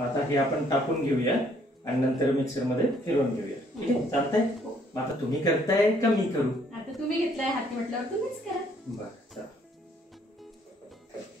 मग आता हे आपण टाकून घेऊया आणि नंतर मिक्सरमध्ये फिरवून घेऊया. ठीक आहे? चालतंय? हो. मग आता तुम्ही करताय का मी करू? आता तुम्ही घेतलाय हाती म्हटल्यावर तुम्हीच करा. बरं चला.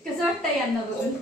कसं वाटतंय यांना बघून?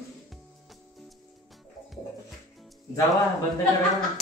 जावा बंद करा.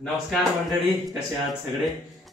नमस्कार मंडळी कसे आहात सगळे?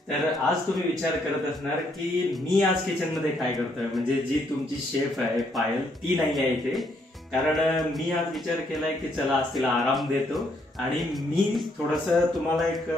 तर आज तुम्ही विचार करत असणार की मी आज किचनमध्ये काय करतोय? म्हणजे जी तुमची शेफ आहे पायल ती नाही आहे इथे. कारण मी आज विचार केलाय की चला आज तिला आराम देतो. आणि मी थोडस तुम्हाला एक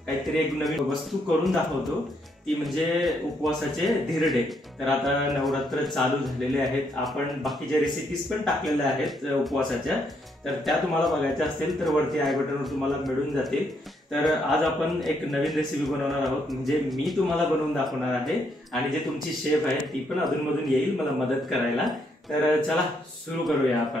काहीतरी एक नवीन वस्तू करून दाखवतो. ती म्हणजे उपवासाचे धिरडे. तर आता नवरात्र चालू झालेले आहेत. आपण बाकीच्या रेसिपीज पण टाकलेल्या आहेत उपवासाच्या. तर त्या तुम्हाला बघायच्या असतील तर वरती आय बटनवर तुम्हाला मिळून जातील. तर आज आपण एक नवीन रेसिपी बनवणार आहोत. म्हणजे मी तुम्हाला बनवून दाखवणार आहे. आणि जे तुमची शेफ आहे ती पण अधूनमधून येईल मला मदत करायला. तर चला सुरू करूया आपण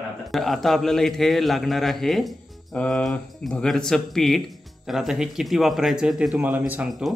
आता. आता आपल्याला इथे लागणार आहे भगरचं पीठ. तर आता हे किती वापरायचं आहे ते तुम्हाला मी सांगतो.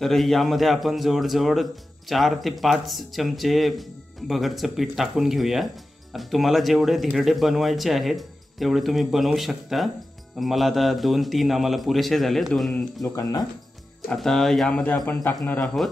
तर यामध्ये आपण जवळजवळ चार ते पाच चमचे भगरचं पीठ टाकून घेऊया. आता तुम्हाला जेवढे धिरडे बनवायचे आहेत तेवढे तुम्ही बनवू शकता. मला आता दोन तीन आम्हाला पुरेसे झाले दोन लोकांना. आता यामध्ये आपण टाकणार आहोत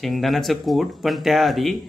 शेंगदाण्याचं कूट. पण त्याआधी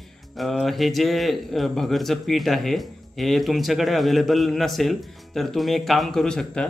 हे जे भगरचं पीठ आहे हे तुमच्याकडे अवेलेबल नसेल तर तुम्ही एक काम करू शकता.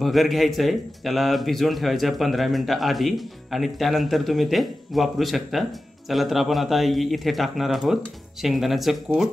भगर घ्यायचं आहे त्याला भिजवून ठेवायचं आहे पंधरा मिनटं आधी आणि त्यानंतर तुम्ही ते वापरू शकता. चला तर आपण आता इ- इथे टाकणार आहोत शेंगदाण्याचं कूट.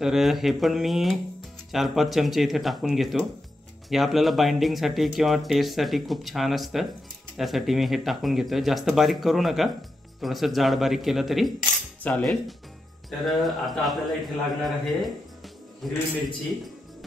तर हे पण मी चार पाच चमचे इथे टाकून घेतो. हे आपल्याला बाइंडिंगसाठी किंवा टेस्टसाठी खूप छान असतं. त्यासाठी मी हे टाकून घेतो आहे जास्त बारीक करू नका. थोडंसं जाड बारीक केलं तरी चालेल. तर आता आपल्याला इथे लागणार आहे हिरवी मिरची.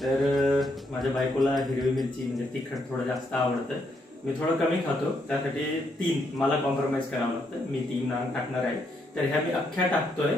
तर माझ्या बायकोला हिरवी मिरची म्हणजे तिखट थोडं जास्त आवडतं. मी थोडं कमी खातो. त्यासाठी तीन मला कॉम्प्रोमाइज करावं लागतं. मी तीन नांग टाकणार आहे. तर ह्या मी अख्ख्या टाकतोय.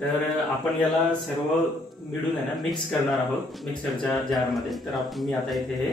तर आपण याला सर्व मिळून आहे ना मिक्स करणार आहोत मिक्सरच्या जारमध्ये तर मी आता इथे हे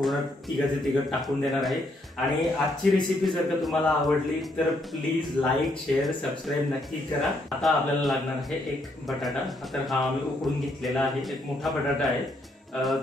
पूर्ण तिघाचे तिघ टाकून देणार आहे. आणि आजची रेसिपी जर का तुम्हाला आवडली तर प्लीज लाईक शेअर सबस्क्राईब नक्की करा. आता आपल्याला लागणार आहे एक बटाटा. तर हा आम्ही उकडून घेतलेला आहे. एक मोठा बटाटा आहे.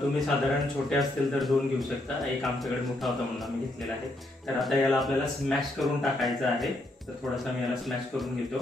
तुम्ही साधारण छोटे असतील तर दोन घेऊ शकता. एक आमच्याकडे मोठा होता म्हणून आम्ही घेतलेला आहे. तर आता याला आपल्याला स्मॅश करून टाकायचं आहे. तर थोडासा मी याला स्मॅश करून घेतो.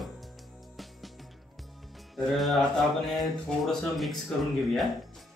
तर आता आपण हे थोडंसं मिक्स करून घेऊया.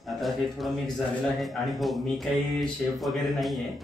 आता हे थोडं मिक्स झालेलं आहे. आणि हो मी काही शेफ वगैरे नाही आहे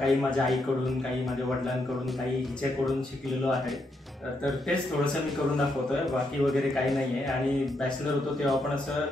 काही माझ्या आईकडून काही माझ्या वडिलांकडून काही हिच्याकडून शिकलेलो आहे. तर तेच थोडंसं मी करून दाखवतोय. बाकी वगैरे काही नाही आहे आणि बॅचलर होतो तेव्हा पण असं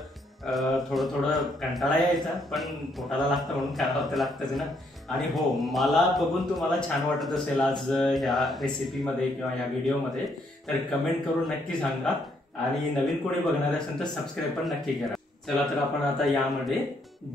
थोडं थोडं कंटाळा यायचा. पण पोटाला लागतं म्हणून करावं तर लागतंच ना. आणि हो मला बघून तुम्हाला छान वाटत असेल आज ह्या रेसिपीमध्ये किंवा या व्हिडिओमध्ये तर कमेंट करून नक्की सांगा. आणि नवीन कोणी बघणार असेल तर सबस्क्राईब पण नक्की करा. चला तर आपण आता यामध्ये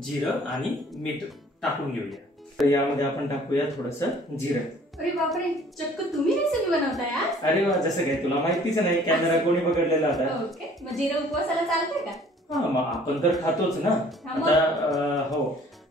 जिरं आणि मीठ टाकून घेऊया. तर यामध्ये आपण टाकूया थोडस जिरं. अरे बापरे चक्क तुम्ही रेसिपी बनवताय आज अरे वा जसं काय तुला माहितीच नाही कॅमेरा कोणी पकडलेला होता ओके मग जिरं उपवासाला चालतंय का? हा मग आपण तर खातोच ना. हा मग. आता अं, हो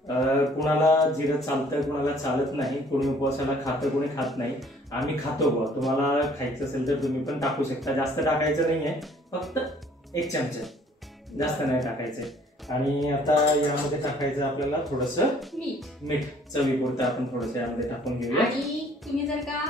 अं, कुणाला जिरं चालतं कुणाला चालत नाही कोणी उपवासाला खातं कोणी खात नाही आम्ही खातो बुवा. तुम्हाला खायचं असेल तर तुम्ही पण टाकू शकता. जास्त टाकायचं नाहीये फक्त एक चमचा. जास्त नाही टाकायचं आणि आता यामध्ये टाकायचं आपल्याला थोडस मीठ. मीठ. चवीपुरतं आपण थोडस यामध्ये टाकून घेऊया. आणि तुम्ही जर का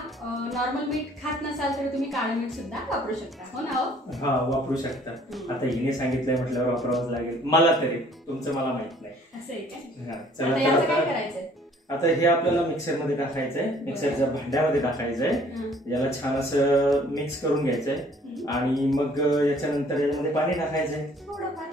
नॉर्मल मीठ खात नसाल तर तुम्ही काळं मीठ सुद्धा वापरू शकता. हो ना हो? हा वापरू शकता. आता हिने सांगितलंय म्हटल्यावर वापरावंच लागेल. मला तरी. तुमचं मला माहीत नाही. असं आहे का? चला आता तर याचं काय करायचंय? आता हे आपल्याला मिक्सरमध्ये टाकायचंय. मिक्सरच्या भांड्यामध्ये टाकायचंय. हं. याला छान असं मिक्स करून घ्यायचंय. हं. आणि मग याच्यानंतर याच्यामध्ये पाणी टाकायचंय. थोडंफार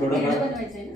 थोडंफार.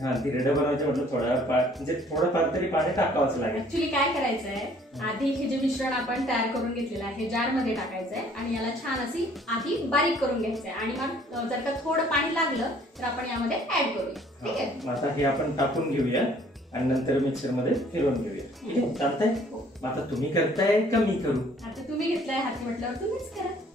हा बनवायचं म्हटलं थोडा पा- म्हणजे थोडंफार तरी पाणी टाकावंच लागेल. ऍक्च्युली काय करायचंय आधी हे जे मिश्रण आपण तयार करून घेतलेलं आहे जारमध्ये टाकायचंय आणि याला छान अशी आधी बारीक करून घ्यायचंय. आणि मग जर का थोडं पाणी लागलं तर आपण यामध्ये ऍड करूया. ठीक आहे? मग आता हे आपण टाकून घेऊया. आणि नंतर मिक्सरमध्ये फिरवून घेऊया. ठीक आहे? चालतंय? हो. आता तुम्ही करताय का मी करू? आता तुम्ही घेतलाय हाती म्हटल्यावर तुम्हीच करा.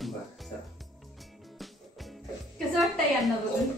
बरं चला. कसं वाटतंय यांना बघून?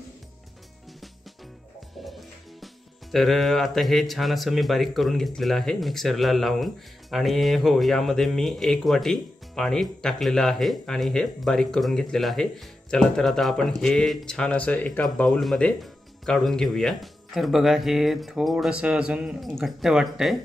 तर आता हे छान असं मी बारीक करून घेतलेलं आहे मिक्सरला लावून. आणि हो यामध्ये मी एक वाटी पाणी टाकलेलं आहे आणि हे बारीक करून घेतलेलं आहे. चला तर आता आपण हे छान असं एका बाउलमध्ये काढून घेऊया. तर बघा हे थोडंसं अजून घट्ट वाटतं आहे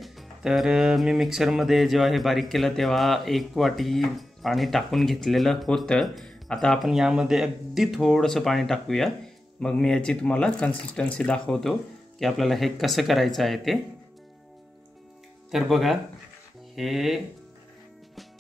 तर मी मिक्सरमध्ये जेव्हा हे बारीक केलं तेव्हा एक वाटी पाणी टाकून घेतलेलं होतं. आता आपण यामध्ये अगदी थोडंसं पाणी टाकूया. मग मी याची तुम्हाला कन्सिस्टन्सी दाखवतो की आपल्याला हे कसं करायचं आहे ते. तर बघा हे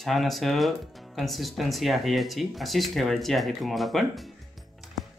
छान असं कन्सिस्टन्सी आहे याची. अशीच ठेवायची आहे तुम्हाला पण.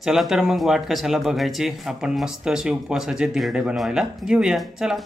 चला तर मग वाट कशाला बघायची? आपण मस्त असे उपवासाचे धिरडे बनवायला घेऊया. चला.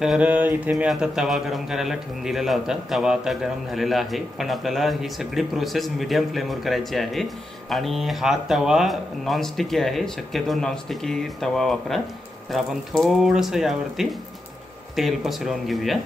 तर इथे मी आता तवा गरम करायला ठेवून दिलेला होता. तवा आता गरम झालेला आहे. पण आपल्याला ही सगळी प्रोसेस मीडियम फ्लेमवर करायची आहे. आणि हा तवा नॉनस्टिकी आहे. शक्यतो नॉनस्टिकी तवा वापरा. तर आपण थोडंसं यावरती तेल पसरवून घेऊया.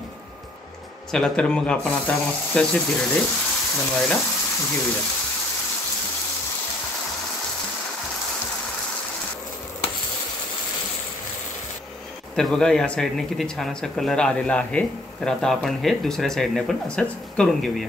चला तर मग आपण आता मस्त असे धिरडे बनवायला घेऊया. तर बघा या साईडने किती छान असा कलर आलेला आहे. तर आता आपण हे दुसऱ्या साईडने पण असंच करून घेऊया.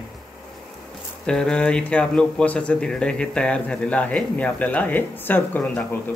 तर इथे आपलं उपवासाचं धिरडं हे तयार झालेलं आहे. मी आपल्याला हे सर्व करून दाखवतो.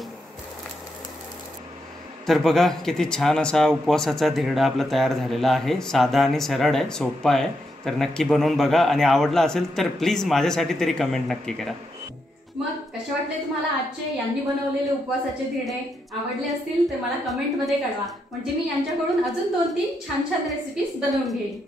तर बघा किती छान असा उपवासाचा धिरडा आपला तयार झालेला आहे. साधा आणि सरळ आहे सोपा आहे. तर नक्की बनवून बघा. आणि आवडला असेल तर प्लीज माझ्यासाठी तरी कमेंट नक्की करा. मग कसे वाटले तुम्हाला आजचे यांनी बनवलेले उपवासाचे धिरडे आवडले असतील तर मला कमेंटमध्ये कळवा. म्हणजे मी यांच्याकडून अजून दोन तीन छान छान रेसिपीज बनवून घेईन.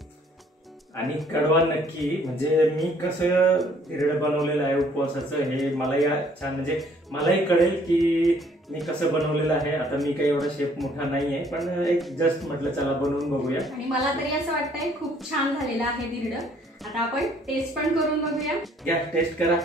आणि कळवा नक्की म्हणजे मी कसं धिरडं बनवलेलं आहे उपवासाचं हे मलाही छान म्हणजे मलाही कळेल की मी कसं बनवलेलं आहे. आता मी काही एवढा शेप मोठा नाही आहे पण एक जस्ट म्हटलं चला बनवून बघूया. आणि मला तरी असं वाटतंय खूप छान झालेलं आहे धिरडं आता आपण टेस्ट पण करून बघूया. या टेस्ट करा.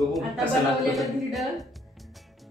बघू आता कसं बनवलेलं लागतं धिरडं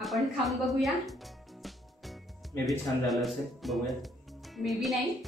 आपण खाऊन बघूया. मे बी छान झालं असेल बघूया. मे बी नाही.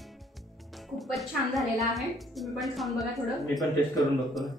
खूपच छान झालेला आहे. तुम्ही पण खाऊन बघा थोडं. मी पण टेस्ट करून बघतो ना.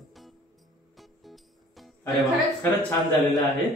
अरे वा खरंच? खरंच छान झालेलं आहे.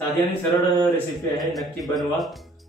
साधी आणि सरळ रेसिपी आहे. नक्की बनवा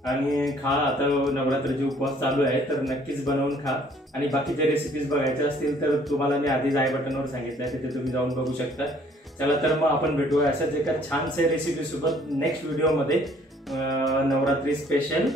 आणि खा. आता नवरात्रीचे उपवास चालू आहे तर नक्कीच बनवून खा. आणि बाकीच्या रेसिपीज बघायच्या असतील तर तुम्हाला मी आधीच आय बटनवर सांगितलं आहे तिथे तुम्ही जाऊन बघू शकता. चला तर मग आपण भेटूया असंच एका छानसे रेसिपी सोबत नेक्स्ट व्हिडिओमध्ये नवरात्री स्पेशल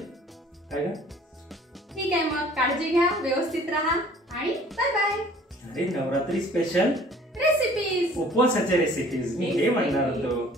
काय ठीक आहे मग काळजी घ्या व्यवस्थित राहा आणि बाय बाय अरे नवरात्री स्पेशल रेसिपीज उपवासाच्या रेसिपीज मी हे म्हणणार होतो.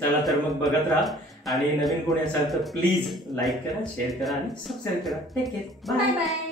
चला तर मग बघत राहा. आणि नवीन कोणी असाल तर प्लीज लाईक करा शेअर करा आणि सबस्क्राईब करा. Take care bye bye bye